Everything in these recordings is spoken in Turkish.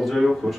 Olcay Okur,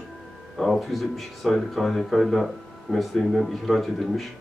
672 sayılı KHK ile mesleğinden ihraç edilmiş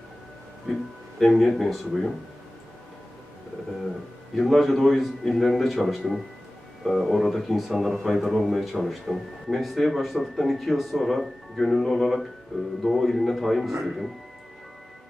bir emniyet mensubuyum. Ee, yıllarca Doğu il- illerinde çalıştım. Ee, oradaki insanlara faydalı olmaya çalıştım. Mesleğe başladıktan iki yıl sonra gönüllü olarak e, Doğu iline tayin istedim.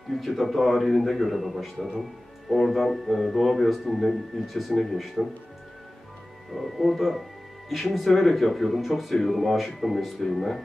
İlk etapta Ağrı ilinde göreve başladım. Oradan e, Doğu Beyazıt ilçesine geçtim. Ee, Orada işimi severek yapıyordum, çok seviyordum, aşıktım mesleğime.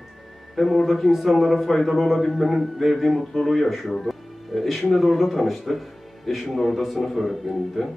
Hem oradaki insanlara faydalı olabilmenin verdiği mutluluğu yaşıyordum. E, Eşimle de orada tanıştık. Eşim de orada sınıf öğretmeniydi.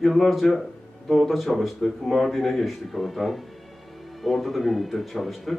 Yıllarca doğuda çalıştık, Mardin'e geçtik oradan. Orada da bir müddet çalıştık.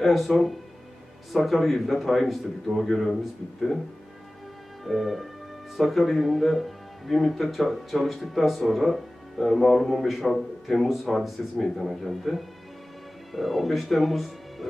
En son Sakarya iline tayin istedik, doğu görevimiz bitti. E, Sakarya ilinde bir müddet ça- çalıştıktan sonra malum 15 Ha- Temmuz hadisesi meydana geldi. E, 15 Temmuz e,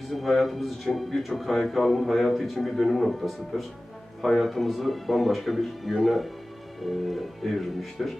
bizim hayatımız için, birçok KYK'lının hayatı için bir dönüm noktasıdır. Hayatımızı bambaşka bir yöne evirmiştir.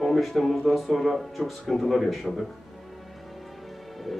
15 Temmuz'dan sonra çok sıkıntılar yaşadık. E,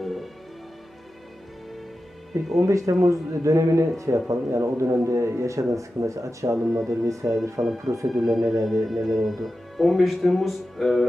Peki 15 Temmuz dönemini şey yapalım. Yani o dönemde yaşadığın sıkıntı, açığa alınmadır vesairedir falan prosedürler nelerdi, neler oldu? 15 Temmuz, e,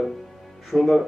şunu da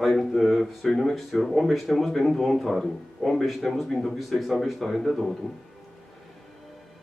ayrıntı e, söylemek istiyorum. 15 Temmuz benim doğum tarihim. 15 Temmuz 1985 tarihinde doğdum.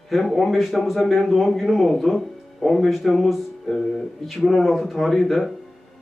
Hem 15 Temmuz hem benim doğum günüm oldu. 15 Temmuz e, 2016 tarihi de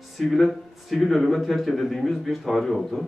sivile, sivil ölüme terk edildiğimiz bir tarih oldu.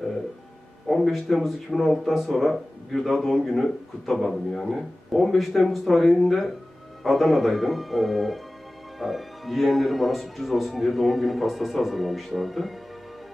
E, 15 Temmuz 2016'dan sonra bir daha doğum günü kutlamadım yani. 15 Temmuz tarihinde Adana'daydım. E, Ha, Yeğenlerim bana sürpriz olsun diye doğum günü pastası hazırlamışlardı.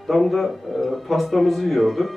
Damda e, pastamızı yiyorduk.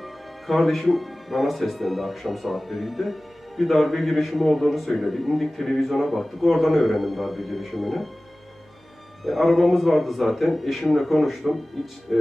Kardeşim bana seslendi akşam saatleriydi. Bir darbe girişimi olduğunu söyledi. İndik televizyona baktık. Oradan öğrendim darbe girişimini. E, arabamız vardı zaten. Eşimle konuştum. Hiç e,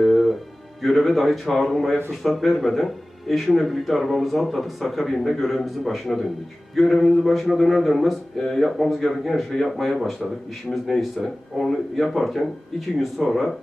göreve dahi çağrılmaya fırsat vermeden eşimle birlikte arabamızı atladık. Sakarya görevimizin başına döndük. Görevimizin başına döner dönmez e, yapmamız gereken şeyi yapmaya başladık. İşimiz neyse. Onu yaparken iki gün sonra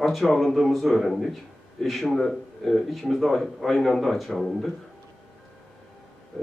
açığa alındığımızı öğrendik. Eşimle e, ikimiz de ay- aynı anda açığa alındık. E,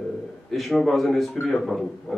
eşime bazen espri yaparım. E,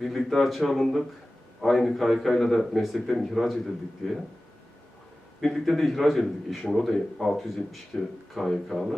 birlikte açığa alındık. Aynı KYK ile de meslekten ihraç edildik diye. Birlikte de ihraç edildik eşimle. O da 672 KYK'lı.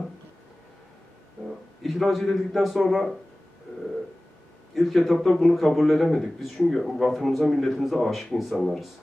E, İhraç edildikten sonra e, ilk etapta bunu kabullenemedik. Biz çünkü vatanımıza, milletimize aşık insanlarız.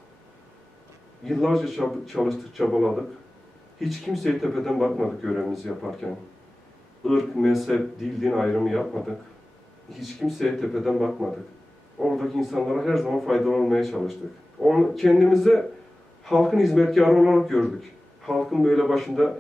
Yıllarca çalıştık, çabaladık. Hiç kimseye tepeden bakmadık görevimizi yaparken. Irk, mezhep, dil, din ayrımı yapmadık. Hiç kimseye tepeden bakmadık. Oradaki insanlara her zaman faydalı olmaya çalıştık. Onu, kendimizi halkın hizmetkarı olarak gördük. Halkın böyle başında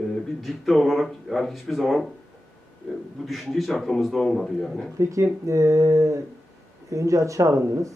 e, bir dikte olarak yani hiçbir zaman e, bu düşünce hiç aklımızda olmadı yani. Peki eee, önce açığa alındınız.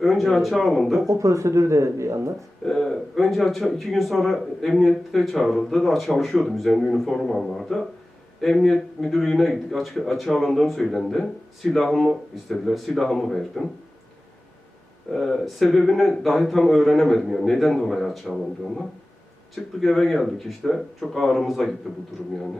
Önce açığa alındı. O prosedürü de bir anlat. Ee, önce açığa, iki gün sonra emniyete çağrıldı. Daha çalışıyordum. Üzerimde üniformam vardı. Emniyet müdürlüğüne gittik. Açık, açığa alındığım söylendi. Silahımı istediler. Silahımı verdim. Ee, sebebini dahi tam öğrenemedim yani. Neden dolayı açığa alındığımı. Çıktık eve geldik işte. Çok ağrımıza gitti bu durum yani.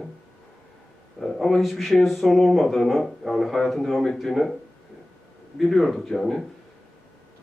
Ee, ama hiçbir şeyin son olmadığını, yani hayatın devam ettiğini biliyorduk yani.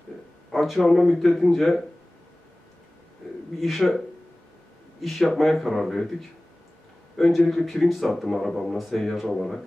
Ee, Açığa alma müddetince e, bir işe iş yapmaya karar verdik. Öncelikle pirinç sattım arabamla seyyar olarak.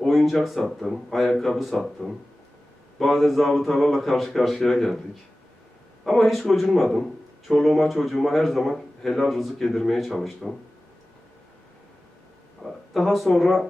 Oyuncak sattım, ayakkabı sattım. Bazen zabıtalarla karşı karşıya geldik. Ama hiç gocunmadım. Çoluğuma çocuğuma her zaman helal rızık yedirmeye çalıştım. Daha sonra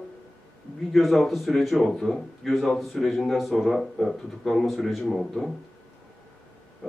bir gözaltı süreci oldu. Gözaltı sürecinden sonra e, tutuklanma sürecim oldu. E,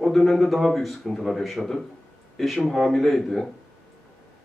o dönemde daha büyük sıkıntılar yaşadık. Eşim hamileydi.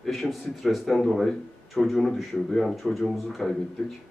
Eşim stresten dolayı çocuğunu düşürdü. Yani çocuğumuzu kaybettik.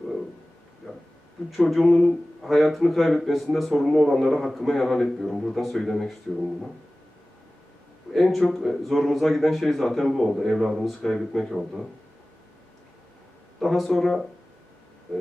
Ya Bu çocuğumun hayatını kaybetmesinde sorumlu olanlara hakkımı helal etmiyorum. Buradan söylemek istiyorum bunu. En çok e, zorumuza giden şey zaten bu oldu. Evladımızı kaybetmek oldu. Daha sonra e,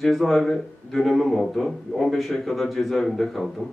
cezaevi dönemim oldu. 15 ay kadar cezaevinde kaldım.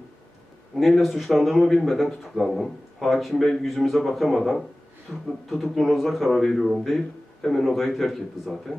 neyle suçlandığımı bilmeden tutuklandım. Hakim bey yüzümüze bakamadan tutuklu- tutukluğunuza karar veriyorum deyip hemen odayı terk etti zaten.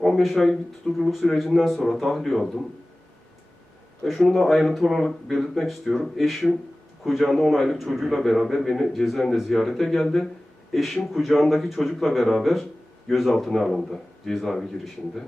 15 ay tutukluluk sürecinden sonra tahliye oldum. Ve şunu da ayrıntı olarak belirtmek istiyorum. Eşim kucağında 10 aylık çocuğuyla beraber beni cezaevinde ziyarete geldi. Eşim kucağındaki çocukla beraber gözaltına alındı cezaevi girişinde.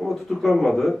Ama tutuklanmadı.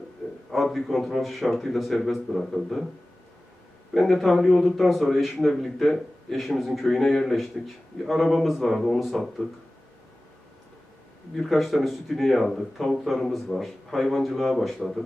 Adli kontrol şartıyla serbest bırakıldı. Ben de tahliye olduktan sonra eşimle birlikte eşimizin köyüne yerleştik. Bir arabamız vardı, onu sattık. Birkaç tane süt ineği aldık, tavuklarımız var. Hayvancılığa başladık.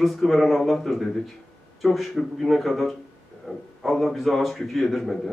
Rızkı veren Allah'tır dedik. Çok şükür bugüne kadar yani Allah bize ağaç kökü yedirmedi.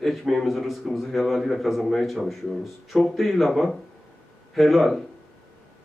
E, Ekmeğimizi, rızkımızı helaliyle kazanmaya çalışıyoruz. Çok değil ama helal.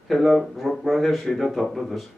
Helal lokma her şeyden tatlıdır.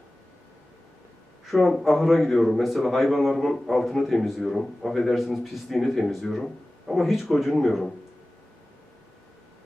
Şu an ahıra gidiyorum. Mesela hayvanlarımın altını temizliyorum. Affedersiniz pisliğini temizliyorum. Ama hiç gocunmuyorum.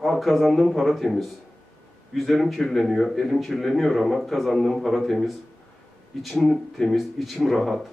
Kazandığım para temiz. Yüzlerim kirleniyor, elim kirleniyor ama kazandığım para temiz. İçim temiz, içim rahat.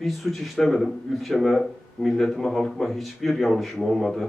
Bir suç işlemedim. Ülkeme, milletime, halkıma hiçbir yanlışım olmadı.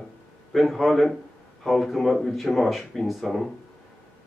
Ben halen halkıma, ülkeme aşık bir insanım.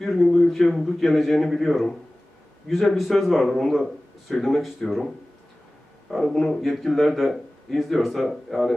Bir gün bu ülkeye hukuk geleceğini biliyorum. Güzel bir söz vardır, onu da söylemek istiyorum. Yani bunu yetkililer de izliyorsa yani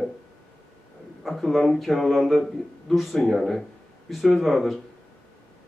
akıllarının kenarlarında dursun yani. Bir söz vardır.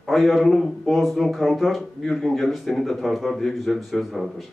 Ayarını bozduğun kantar bir gün gelir seni de tartar diye güzel bir söz vardır.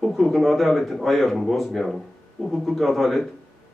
Hukukun, adaletin ayarını bozmayalım. Bu hukuk, adalet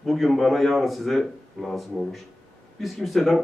bugün bana, yarın size lazım olur. Biz kimseden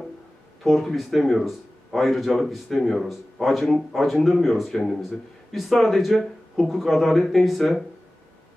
torpil istemiyoruz, ayrıcalık istemiyoruz, acın, acındırmıyoruz kendimizi. Biz sadece hukuk, adalet neyse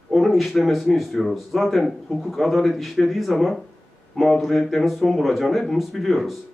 onun işlemesini istiyoruz. Zaten hukuk, adalet işlediği zaman mağduriyetlerin son bulacağını hepimiz biliyoruz.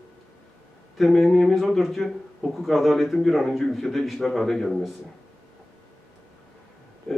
Temennimiz odur ki hukuk, adaletin bir an önce ülkede işler hale gelmesi. E,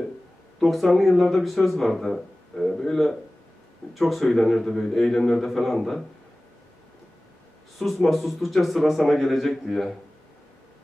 90'lı yıllarda bir söz vardı. E, Böyle çok söylenirdi böyle eylemlerde falan da. Susma sustukça sıra sana gelecek diye.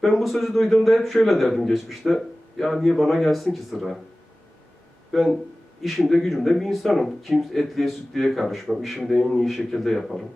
Ben bu sözü duyduğumda hep şöyle derdim geçmişte. Ya niye bana gelsin ki sıra? Ben işimde gücümde bir insanım. Kim etliye sütliye karışmam. İşimi de en iyi şekilde yaparım.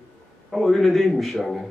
Ama öyle değilmiş yani.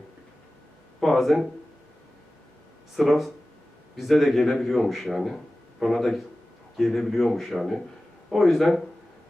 Bazen sıra bize de gelebiliyormuş yani. Bana da gelebiliyormuş yani. O yüzden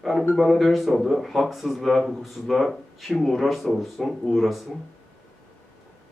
yani bu bana ders oldu. Haksızlığa, hukuksuzluğa kim uğrarsa uğrasın, uğrasın.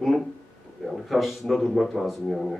Bunun yani karşısında durmak lazım yani.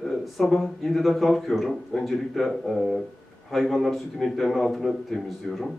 Ee, sabah 7'de kalkıyorum. Öncelikle e, hayvanlar süt ineklerinin altını temizliyorum.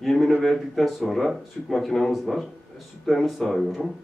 Yemini verdikten sonra süt makinamız var. E, sütlerini sağıyorum.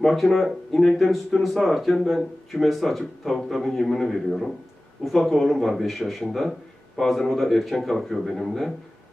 Makine ineklerin sütünü sağarken ben kümesi açıp tavukların yemini veriyorum. Ufak oğlum var 5 yaşında. Bazen o da erken kalkıyor benimle.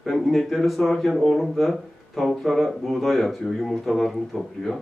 Ben inekleri sağarken oğlum da tavuklara buğday atıyor, yumurtalarını topluyor.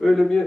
Öyle bir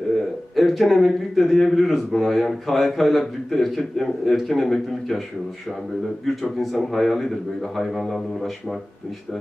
e, erken emeklilik de diyebiliriz buna. Yani KYK ile birlikte erken, erken emeklilik yaşıyoruz şu an böyle. Birçok insanın hayalidir böyle hayvanlarla uğraşmak, işte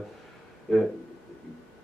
e,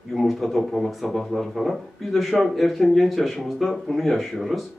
yumurta toplamak sabahları falan. Biz de şu an erken genç yaşımızda bunu yaşıyoruz.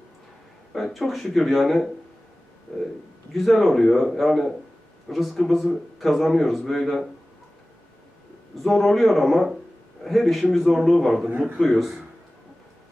Yani çok şükür yani e, güzel oluyor. Yani rızkımızı kazanıyoruz böyle. Zor oluyor ama her işin bir zorluğu vardır. Mutluyuz.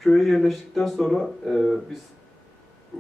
Köye yerleştikten sonra e, biz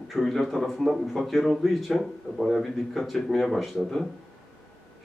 köylüler tarafından ufak yer olduğu için bayağı bir dikkat çekmeye başladı.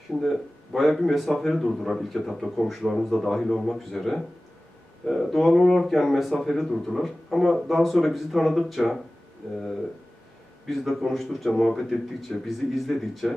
Şimdi bayağı bir mesafeli durdular ilk etapta komşularımız da dahil olmak üzere. E, doğal olarak yani mesafeli durdular. Ama daha sonra bizi tanıdıkça, e, bizle konuştukça, muhabbet ettikçe, bizi izledikçe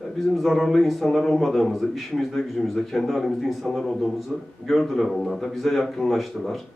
e, bizim zararlı insanlar olmadığımızı, işimizde, gücümüzde, kendi halimizde insanlar olduğumuzu gördüler onlar da. Bize yakınlaştılar.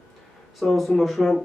Sağ olsunlar şu an ıı,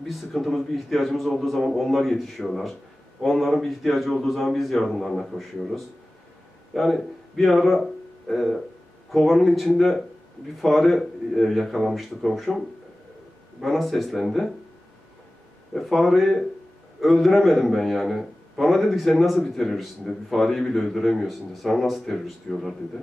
bir sıkıntımız, bir ihtiyacımız olduğu zaman onlar yetişiyorlar. Onların bir ihtiyacı olduğu zaman biz yardımlarına koşuyoruz. Yani bir ara e, kovanın içinde bir fare e, yakalamıştı komşum. Bana seslendi. E, fareyi öldüremedim ben yani. Bana dedi ki sen nasıl bir teröristsin dedi. Bir fareyi bile öldüremiyorsun dedi. Sana nasıl terörist diyorlar dedi.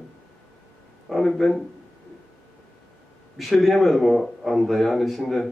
Hani ben bir şey diyemedim o anda yani şimdi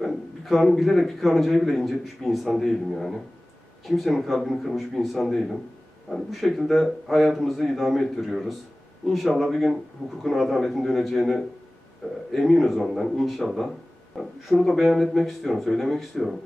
ben bir karnı bilerek bir karıncayı bile incitmiş bir insan değilim yani. Kimsenin kalbini kırmış bir insan değilim. Hani bu şekilde hayatımızı idame ettiriyoruz. İnşallah bir gün hukukun adaletin döneceğine e, eminiz ondan inşallah. Şunu da beyan etmek istiyorum, söylemek istiyorum.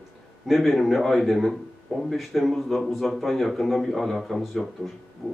Ne benim ne ailemin 15 Temmuz'la uzaktan yakından bir alakamız yoktur. Bu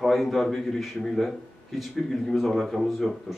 hain darbe girişimiyle hiçbir ilgimiz alakamız yoktur.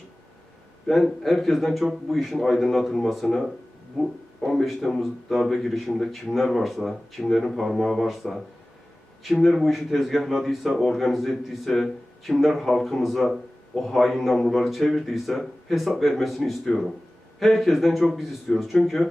Ben herkesten çok bu işin aydınlatılmasını, bu 15 Temmuz darbe girişiminde kimler varsa, kimlerin parmağı varsa, kimler bu işi tezgahladıysa, organize ettiyse, kimler halkımıza o hain namluları çevirdiyse hesap vermesini istiyorum. Herkesten çok biz istiyoruz. Çünkü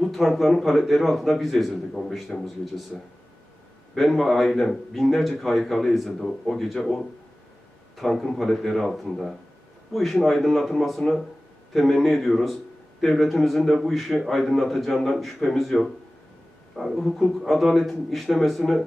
bu tankların paletleri altında biz ezildik 15 Temmuz gecesi. Ben ve ailem binlerce KYK'lı ezildi o, o gece o tankın paletleri altında. Bu işin aydınlatılmasını temenni ediyoruz. Devletimizin de bu işi aydınlatacağından şüphemiz yok. Hukuk, adaletin işlemesini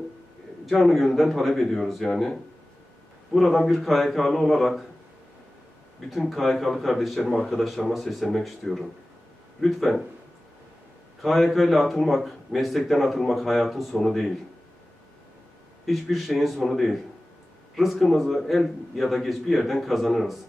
canı gönülden talep ediyoruz yani. Buradan bir KYK'lı olarak bütün KYK'lı kardeşlerime, arkadaşlarıma seslenmek istiyorum. Lütfen KYK ile atılmak, meslekten atılmak hayatın sonu değil. Hiçbir şeyin sonu değil. Rızkımızı el ya da geç bir yerden kazanırız.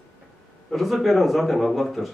Rızık veren zaten Allah'tır.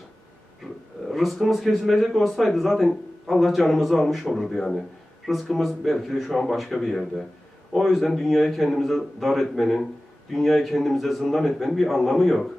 Rızkımız kesilecek olsaydı zaten Allah canımızı almış olurdu yani. Rızkımız belki de şu an başka bir yerde. O yüzden dünyayı kendimize dar etmenin, dünyayı kendimize zindan etmenin bir anlamı yok.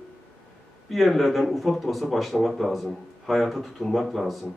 Bir yerlerden ufak da olsa başlamak lazım. Hayata tutunmak lazım.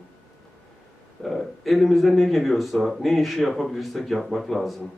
Ee, Elimize ne geliyorsa, ne işi yapabilirsek yapmak lazım.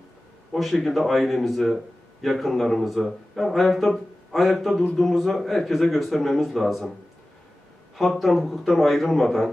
O şekilde ailemizi, yakınlarımızı, yani ayakta ayakta durduğumuzu herkese göstermemiz lazım. Haktan, hukuktan ayrılmadan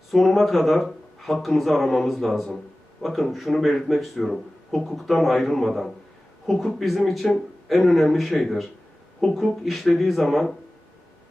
sonuna kadar hakkımızı aramamız lazım. Bakın şunu belirtmek istiyorum. Hukuktan ayrılmadan. Hukuk bizim için en önemli şeydir. Hukuk işlediği zaman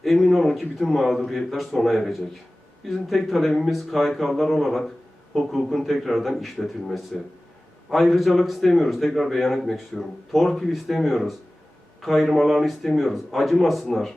emin olun ki bütün mağduriyetler sona erecek. Bizim tek talebimiz KYK'lılar olarak hukukun tekrardan işletilmesi. Ayrıcalık istemiyoruz, tekrar beyan etmek istiyorum. Torpil istemiyoruz. Kayırmalarını istemiyoruz. Acımasınlar.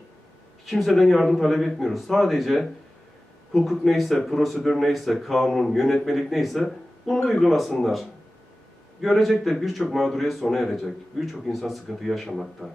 Kimseden yardım talep etmiyoruz. Sadece hukuk neyse, prosedür neyse, kanun, yönetmelik neyse bunu uygulasınlar. Görecekler birçok mağduriyet sona erecek. Birçok insan sıkıntı yaşamakta.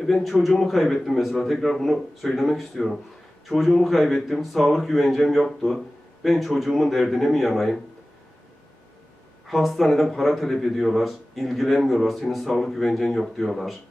E ben çocuğumu kaybettim mesela. Tekrar bunu söylemek istiyorum. Çocuğumu kaybettim. Sağlık güvencem yoktu. Ben çocuğumun derdine mi yanayım? Hastaneden para talep ediyorlar. ilgilenmiyorlar. Senin sağlık güvencen yok diyorlar.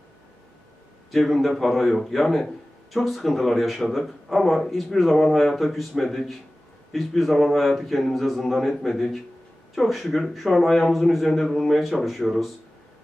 Cebimde para yok. Yani çok sıkıntılar yaşadık ama hiçbir zaman hayata küsmedik. Hiçbir zaman hayatı kendimize zindan etmedik. Çok şükür şu an ayağımızın üzerinde durmaya çalışıyoruz.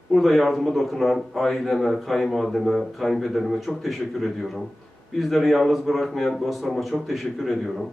Burada yardımı dokunan aileme, kayınvalideme, kayınpederime çok teşekkür ediyorum. Bizleri yalnız bırakmayan dostlarıma çok teşekkür ediyorum.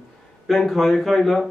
Ben KYK ile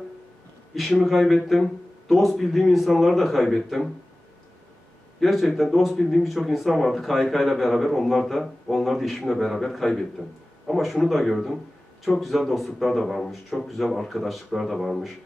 işimi kaybettim. Dost bildiğim insanları da kaybettim. Gerçekten dost bildiğim birçok insan vardı. KYK ile beraber onlar da, onlar da işimle beraber kaybettim. Ama şunu da gördüm. Çok güzel dostluklar da varmış. Çok güzel arkadaşlıklar da varmış.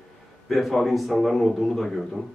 Vefalı insanların olduğunu da gördüm.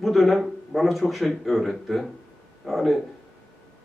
Bu dönem bana çok şey öğretti. Yani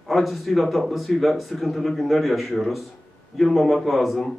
acısıyla tatlısıyla sıkıntılı günler yaşıyoruz. Yılmamak lazım.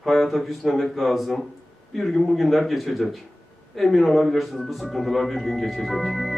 Hayata küsmemek lazım. Bir gün bu günler geçecek. Emin olabilirsiniz bu sıkıntılar bir gün geçecek.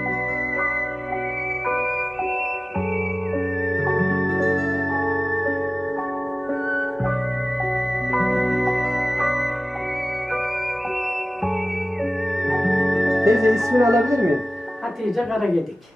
Teyze ismini alabilir miyim? Hatice Karagedik.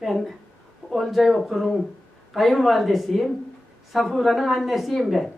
Ben Olcay Okur'un kayınvalidesiyim. Safura'nın annesiyim ben.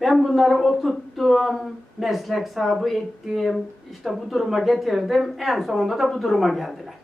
Ben bunları okuttum, meslek sahibi ettim, işte bu duruma getirdim. En sonunda da bu duruma geldiler.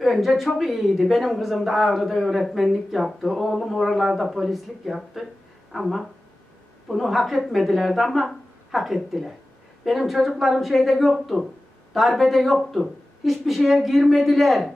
Önce çok iyiydi. Benim kızım da Ağrı'da öğretmenlik yaptı. Oğlum oralarda polislik yaptı. Ama bunu hak etmedilerdi ama hak ettiler. Benim çocuklarım şeyde yoktu. Darbede yoktu. Hiçbir şeye girmediler.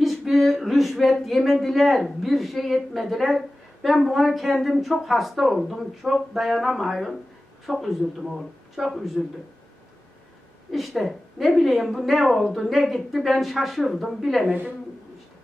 Hiçbir rüşvet yemediler. Bir şey etmediler. Ben buna kendim çok hasta oldum. Çok dayanamıyorum. Çok üzüldüm oğlum. Çok üzüldüm. İşte ne bileyim bu ne oldu, ne gitti ben şaşırdım, bilemedim. İşte.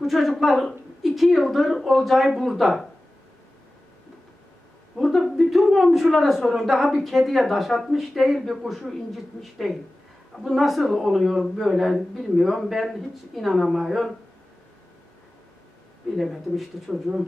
Bu çocuklar iki yıldır Olcay burada. Komşulara sorun. Daha bir kediye taş atmış değil, bir kuşu incitmiş değil. Bu nasıl oluyor böyle bilmiyorum. Ben hiç inanamıyorum. Bilemedim işte çocuğum.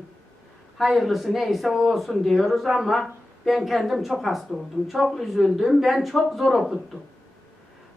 Hayırlısı neyse o olsun diyoruz ama ben kendim çok hasta oldum. Çok üzüldüm. Ben çok zor okuttum.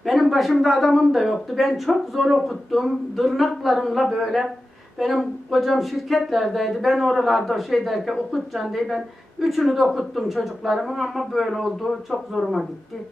Benim başımda adamım da yoktu. Ben çok zor okuttum. Tırnaklarımla böyle. Benim kocam şirketlerdeydi. Ben oralarda şey derken okutacaksın diye ben üçünü de okuttum çocuklarımın ama böyle oldu. Çok zoruma gitti.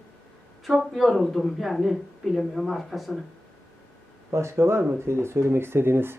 Çok yoruldum yani bilemiyorum arkasını. Başka var mı teyze söylemek istediğiniz?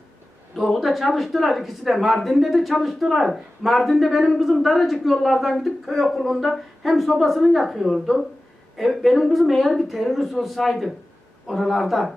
Doğu'da çalıştılar ikisi de. Mardin'de de çalıştılar. Mardin'de benim kızım daracık yollardan gidip köy okulunda hem sobasını yakıyordu. E, benim kızım eğer bir terörist olsaydı oralarda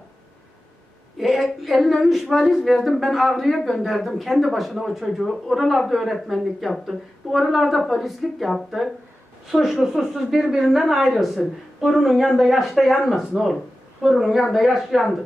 e, eline üç valiz verdim ben Ağrı'ya gönderdim kendi başına o çocuğu. Oralarda öğretmenlik yaptı. Bu oralarda polislik yaptı. Suçlu suçsuz birbirinden ayrılsın. Kurunun yanında yaşta yanmasın oğlum. Kurunun yanında yaş yandı.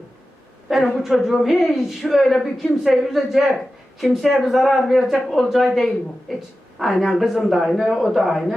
Benim bu çocuğum hiç öyle bir kimseyi üzecek, kimseye bir zarar verecek olacağı değil bu. Hiç. Aynen kızım da aynı, o da aynı.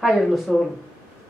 Hayırlısı oğlum.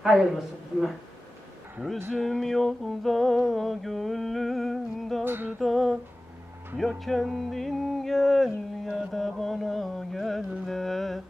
Hayırlısı buna. Gözüm yolda, gönlüm darda. Ya kendin gel ya da bana gel de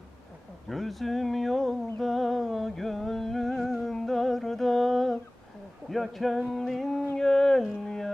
Gözüm yolda, gönlüm darda. Ya kendin gel ya